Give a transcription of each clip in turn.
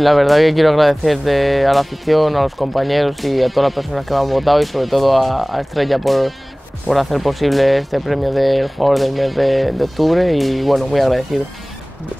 la verdad que quiero agradecer a la afición, a los compañeros y a todas las personas que me han votado y sobre todo a, Estrella por, por, hacer posible este premio del jugador del mes de, octubre y bueno, muy agradecido.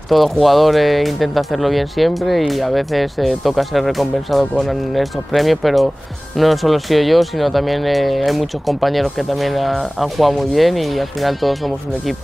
Todo jugador eh, intenta hacerlo bien siempre y a veces eh, toca ser recompensado con estos premios, pero no solo he sido yo, sino también eh, hay muchos compañeros que también han jugado muy bien y al final todos somos un equipo.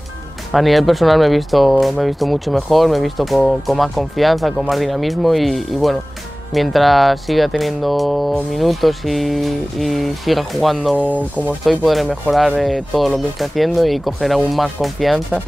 A nivel personal me he visto, me he visto mucho mejor, me he visto con, más confianza, con más dinamismo y, bueno, mientras siga teniendo minutos y, siga jugando como estoy, podré mejorar eh, todo lo que estoy haciendo y coger aún más confianza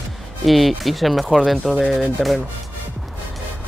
y, ser mejor dentro del terreno.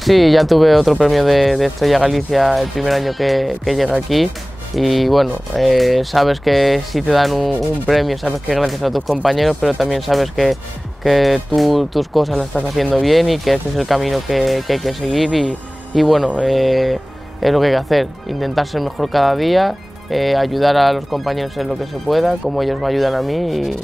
Sí, ya tuve otro premio de, Estrella Galicia el primer año que, que llegué aquí y bueno, eh, sabes que si te dan un, premio, sabes que gracias a tus compañeros, pero también sabes que, que tú tus cosas las estás haciendo bien y que este es el camino que, hay que seguir y, y bueno, eh, es lo que hay que hacer, intentar ser mejor cada día, eh, ayudar a los compañeros en lo que se pueda, como ellos me ayudan a mí y,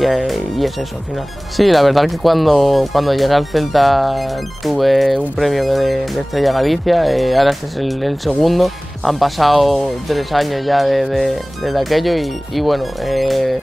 y, es eso al final. Sí, la verdad que cuando, cuando llegué al Celta tuve un premio de, Estrella Galicia, eh, ahora este es el, segundo, han pasado tres años ya desde de, aquello y, bueno, eh,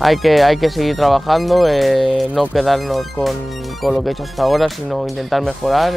hay, que, hay que seguir trabajando, eh, no quedarnos con, con, lo que he hecho hasta ahora, sino intentar mejorar.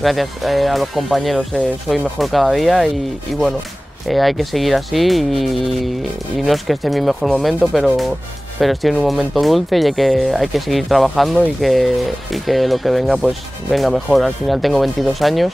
gracias a los compañeros soy mejor cada día y, bueno, hay que seguir así y, no es que esté en mi mejor momento, pero pero estoy en un momento dulce y hay que, hay que seguir trabajando y que, y que lo que venga pues venga mejor. Al final tengo 22 años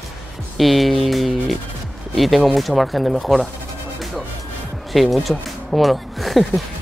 y, y tengo mucho margen de mejora. Sí, mucho, cómo no.